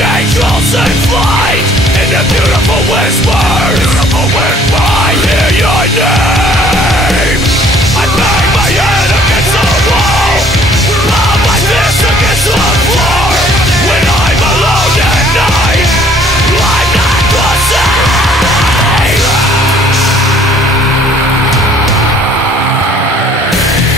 angels in flight In a beautiful whisper, beautiful whisper. I hear